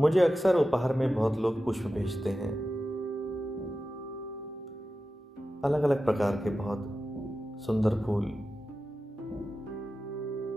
मुझे अक्सर उपहार में बहुत लोग पुष्प भेजते हैं। अलग अलग प्रकार के बहुत सुंदर फूल,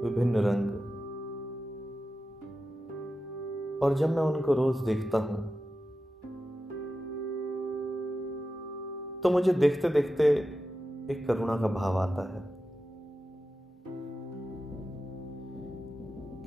विभिन्न रंग। और जब मैं उनको रोज देखता हूँ तो मुझे देखते देखते एक करुणा का भाव आता है।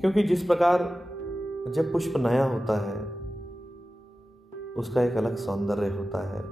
क्योंकि जिस प्रकार जब पुष्प नया होता है, उसका एक अलग सौंदर्य होता है।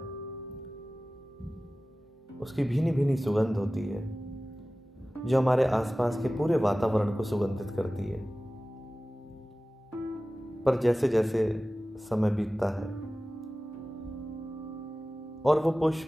उसकी भीनी भीनी सुगंध होती है, जो हमारे आसपास के पूरे वातावरण को सुगंधित करती है। पर जैसे जैसे समय बीतता है, और वो पुष्प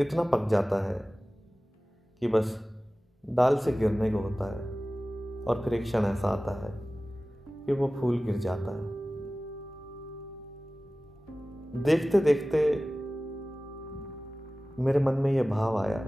इतना पक जाता है कि बस डाल से गिरने को होता है, और फिर एक क्षण ऐसा आता है। कि वो फूल गिर जाता है। देखते देखते मेरे मन में यह भाव आया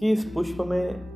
कि इस पुष्प में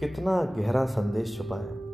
कितना गहरा संदेश छुपा है।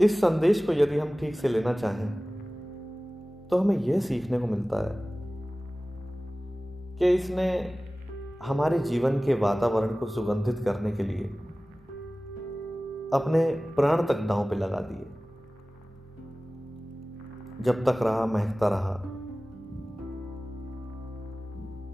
इस संदेश को यदि हम ठीक से लेना चाहें तो हमें यह सीखने को मिलता है कि इसने हमारे जीवन के वातावरण को सुगंधित करने के लिए अपने प्राण तक दांव पे लगा दिए। जब तक रहा, महकता रहा,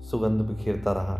सुगंध बिखेरता रहा,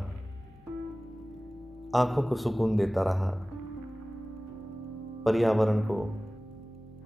आँखों को सुकून देता रहा, पर्यावरण को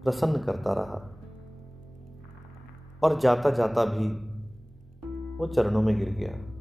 प्रसन्न करता रहा और जाता जाता भी वो चरणों में गिर गया।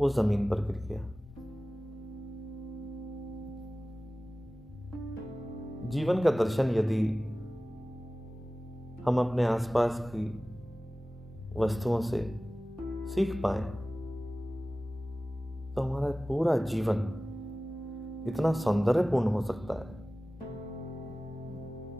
वो ज़मीन पर गिर गया। जीवन का दर्शन यदि हम अपने आसपास की वस्तुओं से सीख पाए तो हमारा पूरा जीवन इतना सौंदर्यपूर्ण हो सकता है,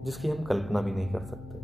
जिसकी हम कल्पना भी नहीं कर सकते।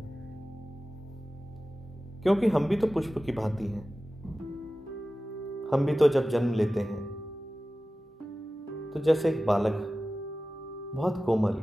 क्योंकि हम भी तो पुष्प की भांति हैं। हम भी तो जब जन्म लेते हैं। तो जैसे एक बालक, बहुत कोमल,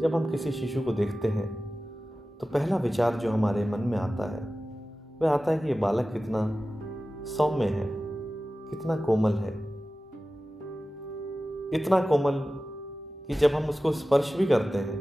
जब हम किसी शिशु को देखते हैं तो पहला विचार जो हमारे मन में आता है, वह आता है कि यह बालक कितना सौम्य है, कितना कोमल है। इतना कोमल कि जब हम उसको स्पर्श भी करते हैं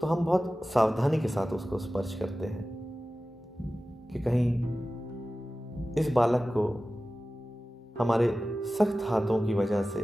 तो हम बहुत सावधानी के साथ उसको स्पर्श करते हैं कि कहीं इस बालक को हमारे सख्त हाथों की वजह से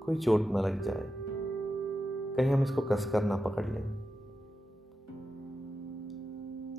कोई चोट न लग जाए। कहीं हम इसको कसकर ना पकड़ लें।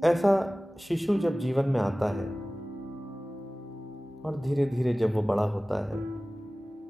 ऐसा शिशु जब जीवन में आता है और धीरे धीरे जब वो बड़ा होता है,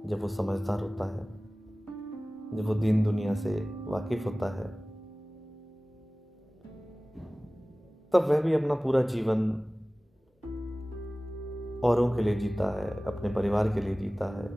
जब वो समझदार होता है, जब वो दीन दुनिया से वाकिफ होता है, तब वह भी अपना पूरा जीवन औरों के लिए जीता है, अपने परिवार के लिए जीता है,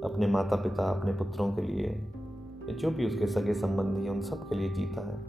अपने माता पिता अपने पुत्रों के लिए जो भी उसके सगे संबंधी हैं, उन सब के लिए जीता है।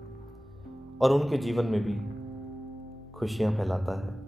और उनके जीवन में भी खुशियाँ फैलाता है।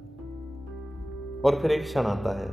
और फिर एक क्षण आता है,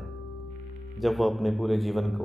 जब वो अपने पूरे जीवन को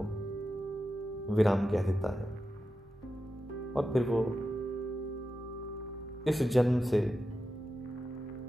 विराम कह देता है। और फिर वो इस जन्म से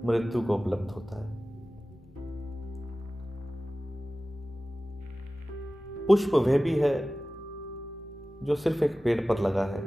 मृत्यु को उपलब्ध होता है। पुष्प वह भी है जो सिर्फ़ एक पेड़ पर लगा है।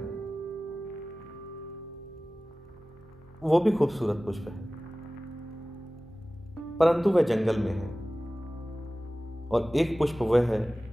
वो भी खूबसूरत पुष्प है। परंतु वह जंगल में है और एक पुष्प वह है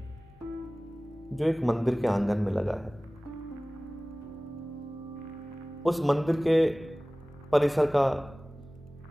जो एक मंदिर के आँगन में लगा है। उस मंदिर के परिसर का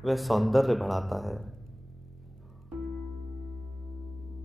वह सौंदर्य बढ़ाता है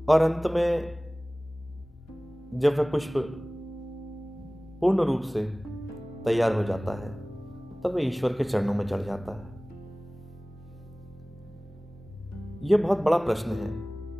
और अंत में जब वह पुष्प पूर्ण रूप से तैयार हो जाता है, तब वह ईश्वर के चरणों में चढ़ जाता है। यह बहुत बड़ा प्रश्न है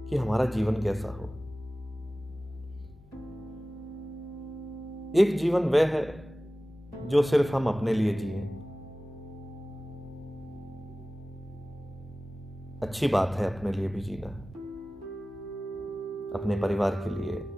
कि हमारा जीवन कैसा हो। एक जीवन वह है जो सिर्फ़ हम अपने लिए जिए। अच्छी बात है अपने लिए भी जीना। अपने परिवार के लिए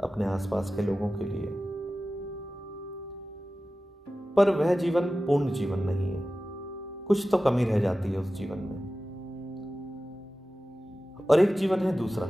अपने आसपास के लोगों के लिए। पर वह जीवन पूर्ण जीवन नहीं है। कुछ तो कमी रह जाती है उस जीवन में। और एक जीवन है दूसरा।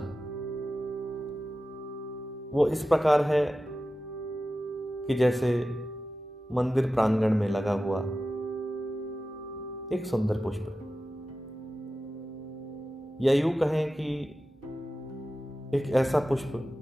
वो इस प्रकार है कि जैसे मंदिर प्रांगण में लगा हुआ एक सुंदर पुष्प। या यूँ कहें कि एक ऐसा पुष्प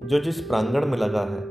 जो जिस प्रांगण में लगा है,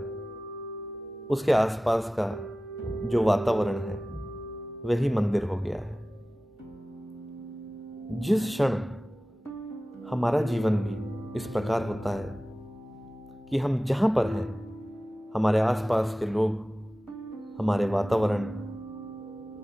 उसके आसपास का जो वातावरण है, वही मंदिर हो गया है। जिस क्षण हमारा जीवन भी इस प्रकार होता है कि हम जहाँ पर हैं, हमारे आसपास के लोग, हमारे वातावरण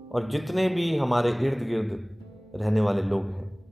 और जितने भी हमारे इर्द गिर्द रहने वाले लोग हैं,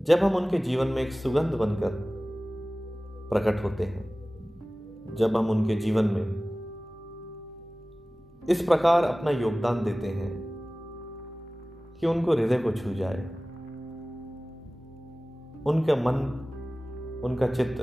जब हम उनके जीवन में एक सुगंध बनकर प्रकट होते हैं। जब हम उनके जीवन में इस प्रकार अपना योगदान देते हैं कि उनको हृदय को छू जाए, उनका मन, उनका चित्त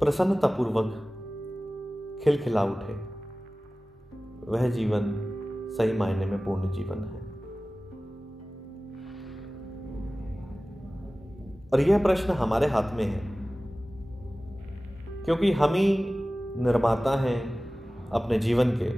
प्रसन्नतापूर्वक खिलखिला उठे, वह जीवन सही मायने में पूर्ण जीवन है। और यह प्रश्न हमारे हाथ में है। क्योंकि हम ही निर्माता हैं अपने जीवन के।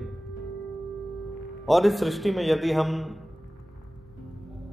और इस सृष्टि में यदि हम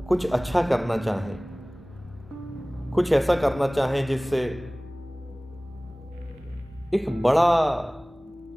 कुछ अच्छा करना चाहें, कुछ ऐसा करना चाहें जिससे एक बड़ा,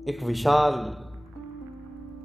एक विशाल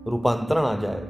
रूपांतरण आ जाए,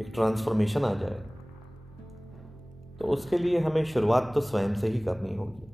एक ट्रांसफॉर्मेशन आ जाए तो उसके लिए हमें शुरुआत तो स्वयं से ही करनी होगी।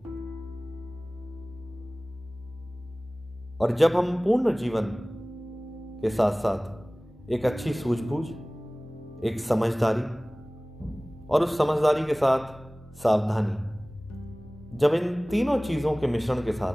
और जब हम पूर्ण जीवन के साथ साथ एक अच्छी सूझबूझ, एक समझदारी और उस समझदारी के साथ सावधानी, जब इन तीनों चीज़ों के मिश्रण के साथ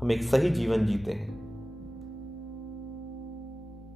हम एक सही जीवन जीते हैं,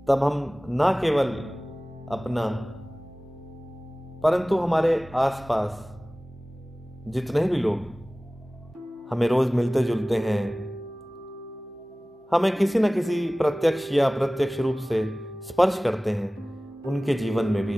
तब हम ना केवल अपना, परंतु हमारे आसपास जितने भी लोग हमें रोज मिलते जुलते हैं हमें किसी न किसी प्रत्यक्ष या अप्रत्यक्ष रूप से स्पर्श करते हैं। उनके जीवन में भी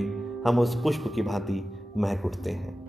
हम उस पुष्प की भांति महक उठते हैं।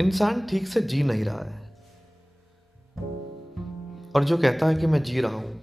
इंसान ठीक से जी नहीं रहा है। और जो कहता है कि मैं जी रहा हूँ,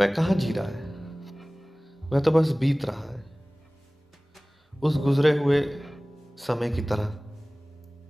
वह कहाँ जी रहा है? वह तो बस बीत रहा है। उस गुजरे हुए समय की तरह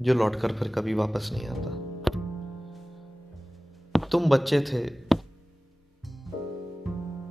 जो लौटकर फिर कभी वापस नहीं आता। तुम बच्चे थे,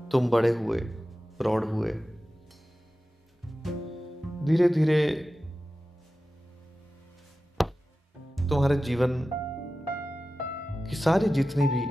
तुम बड़े हुए, प्रौढ़ हुए। धीरे धीरे तुम्हारे जीवन की सारी जितनी भी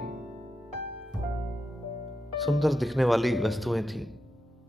सुंदर दिखने वाली वस्तुएँ थी,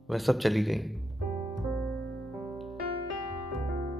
वह सब चली गई।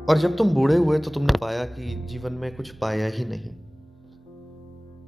और जब तुम बूढ़े हुए तो तुमने पाया कि जीवन में कुछ पाया ही नहीं।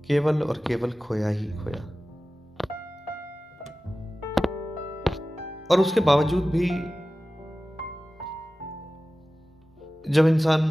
केवल और केवल खोया ही खोया। और उसके बावजूद भी जब इंसान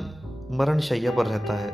मरण शैया पर रहता है,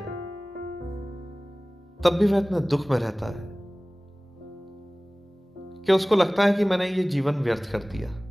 तब भी वह इतने दुख में रहता है कि उसको लगता है कि मैंने ये जीवन व्यर्थ कर दिया।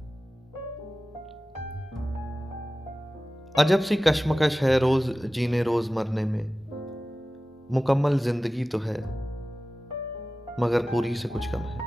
अजब सी कश्मकश है रोज जीने रोज मरने में। मुकम्मल ज़िंदगी तो है, मगर पूरी से कुछ कम है।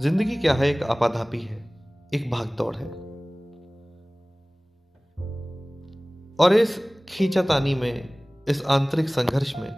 ज़िंदगी क्या है? एक आपाधापी है, एक भागदौड़ है। और इस खींचातानी में, इस आंतरिक संघर्ष में,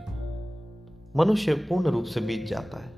मनुष्य पूर्ण रूप से बीत जाता है।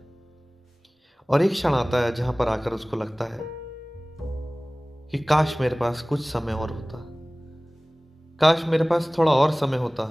और एक क्षण आता है जहाँ पर आकर उसको लगता है कि काश मेरे पास कुछ समय और होता। काश मेरे पास थोड़ा और समय होता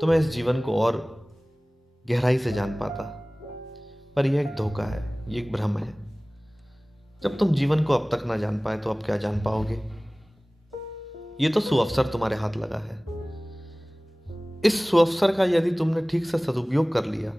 तो मैं इस जीवन को और गहराई से जान पाता। पर यह एक धोखा है ये एक भ्रम है। जब तुम जीवन को अब तक ना जान पाए तो अब क्या जान पाओगे? ये तो सुअवसर तुम्हारे हाथ लगा है। इस सुअवसर का यदि तुमने ठीक से सदुपयोग कर लिया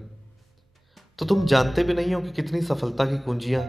तो तुम जानते भी नहीं हो कि कितनी सफलता की कुंजियाँ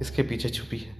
इसके पीछे छुपी है।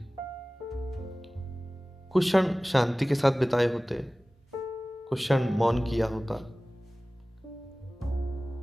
कुछ क्षण शांति के साथ बिताए होते क्षण मौन किया होता।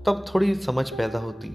तब थोड़ी समझ पैदा होती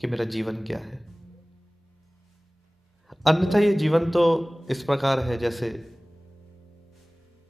कि मेरा जीवन क्या है। अन्यथा ये जीवन तो इस प्रकार है जैसे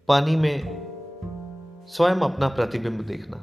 पानी में स्वयं अपना प्रतिबिंब देखना।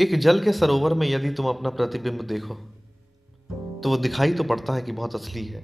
एक जल के सरोवर में यदि तुम अपना प्रतिबिंब देखो तो वो दिखाई तो पड़ता है कि बहुत असली है,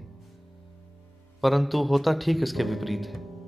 परंतु होता ठीक इसके विपरीत है।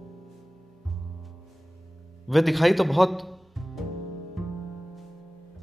वह दिखाई तो बहुत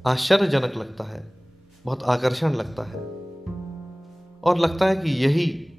आश्चर्यजनक लगता है, बहुत आकर्षण लगता है। और लगता है कि यही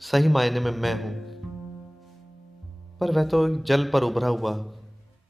सही मायने में मैं हूँ। पर वह तो एक जल पर उभरा हुआ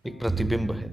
एक प्रतिबिंब है,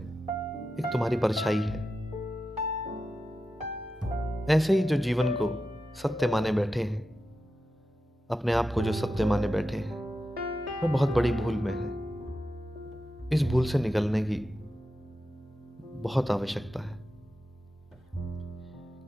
एक तुम्हारी परछाई है। ऐसे ही जो जीवन को सत्य माने बैठे हैं, अपने आप को जो सत्य माने बैठे हैं, वह बहुत बड़ी भूल में है। इस भूल से निकलने की बहुत आवश्यकता है।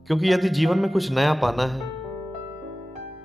क्योंकि यदि जीवन में कुछ नया पाना है,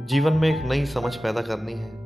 जीवन में एक नई समझ पैदा करनी है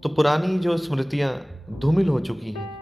तो पुरानी जो स्मृतियाँ धूमिल हो चुकी हैं,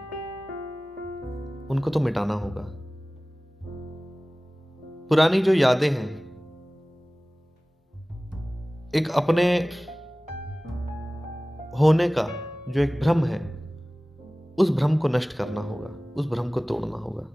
उनको तो मिटाना होगा। पुरानी जो यादें हैं, एक अपने होने का जो एक भ्रम है उस भ्रम को नष्ट करना होगा, उस भ्रम को तोड़ना होगा।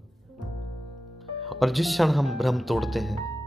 और जिस क्षण हम भ्रम तोड़ते हैं,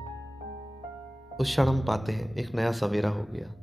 उस क्षण हम पाते हैं, एक नया सवेरा हो गया।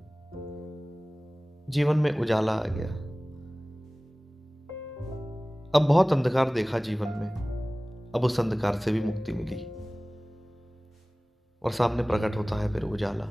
जीवन में उजाला आ गया। अब बहुत अंधकार देखा जीवन में, अब उस अंधकार से भी मुक्ति मिली। और सामने प्रकट होता है फिर उजाला।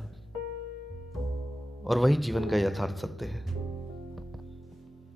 और वही जीवन का यथार्थ सत्य है।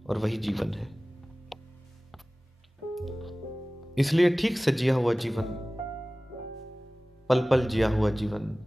और वही जीवन है। इसलिए ठीक से जिया हुआ जीवन पल पल जिया हुआ जीवन,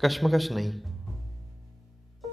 कश्मकश नहीं,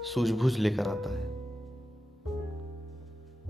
सूझबूझ लेकर आता है।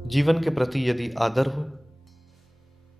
जीवन के प्रति यदि आदर हो,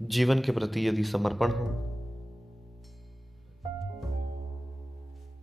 जीवन के प्रति यदि समर्पण हो,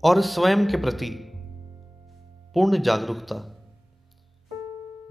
और स्वयं के प्रति पूर्ण जागरूकता,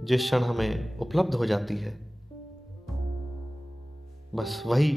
जिस क्षण हमें उपलब्ध हो जाती है बस वही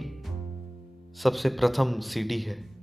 सबसे प्रथम सीढ़ी है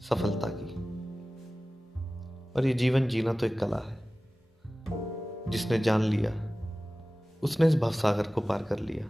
सफलता की। और ये जीवन जीना तो एक कला है। जिसने जान लिया, उसने इस भवसागर को पार कर लिया।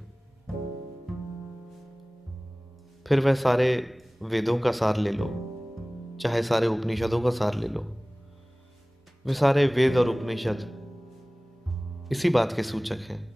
फिर वह सारे वेदों का सार ले लो, चाहे सारे उपनिषदों का सार ले लो। वे सारे वेद और उपनिषद इसी बात के सूचक हैं।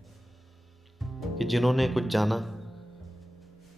कि जिन्होंने कुछ जाना,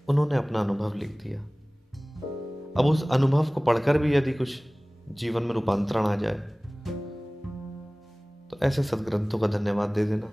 उन्होंने अपना अनुभव लिख दिया। अब उस अनुभव को पढ़कर भी यदि कुछ जीवन में रूपांतरण आ जाए तो ऐसे सदग्रंथों का धन्यवाद दे देना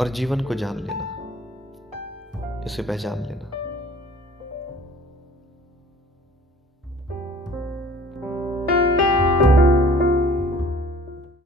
और जीवन को जान लेना, इसे पहचान लेना।